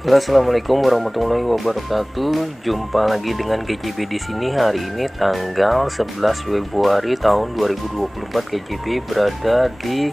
Halo, Assalamualaikum warahmatullahi wabarakatuh. Jumpa lagi dengan GJB di sini hari ini tanggal 11 Februari tahun 2024. GJB berada di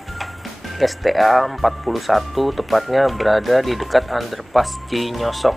STA 41 tepatnya berada di dekat underpass Cinyosok.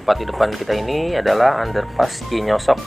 Tepat di depan kita ini adalah underpass Cinyosok.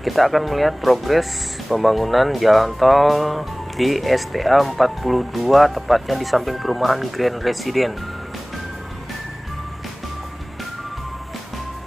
Kita akan melihat progres pembangunan jalan tol di STA 42 tepatnya di samping perumahan Grand Resident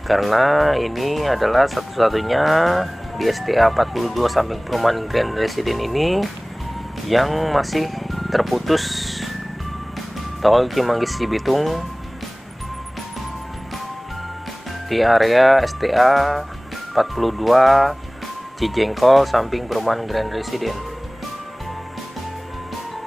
karena ini adalah satu-satunya di STA 42 samping perumahan Grand Resident ini yang masih terputus. Tol Cimanggis Cibitung di area STA 42 Cijengkol samping perumahan Grand Resident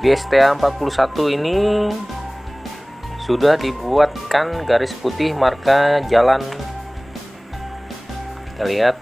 di STA 41 ini sudah dibuatkan garis putih marka jalan. Kita lihat.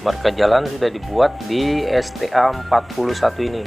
Marka jalan sudah dibuat di STA 41 ini.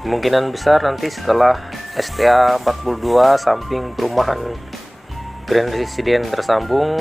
Kemungkinan besar nanti setelah STA 42 samping perumahan Grand Resident tersambung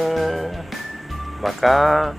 maka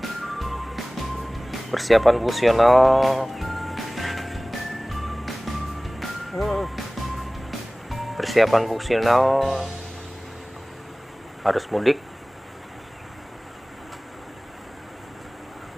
persiapan fungsional persiapan fungsional harus mudik.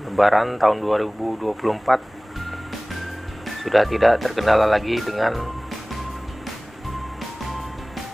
Lebaran tahun 2024 sudah tidak terkendala lagi dengan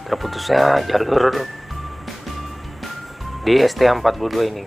terputusnya jalur di ST42 ini.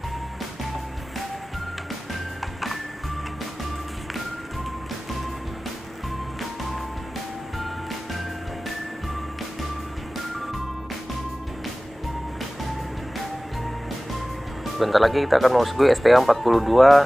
Bentar lagi kita akan masuk ke STA 42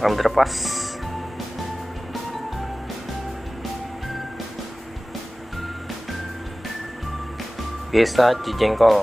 underpass Desa Cijengkol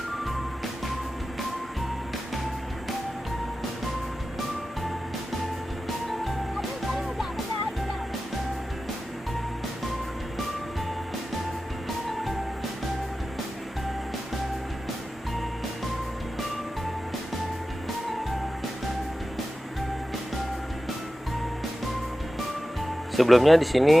sebelumnya di sini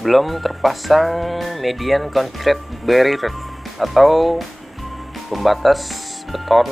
belum terpasang median concrete barrier atau pembatas beton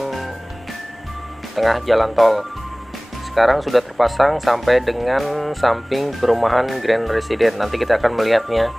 tengah jalan tol. Sekarang sudah terpasang sampai dengan samping perumahan Grand Resident. Nanti kita akan melihatnya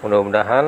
mudah-mudahan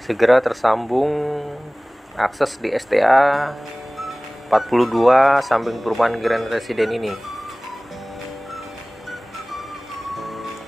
segera tersambung akses di STA 42 samping perumahan Grand Resident ini.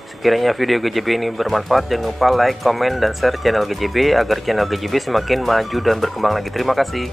Sekiranya video GJB ini bermanfaat jangan lupa like, komen, dan share channel GJB agar channel GJB semakin maju dan berkembang lagi. Terima kasih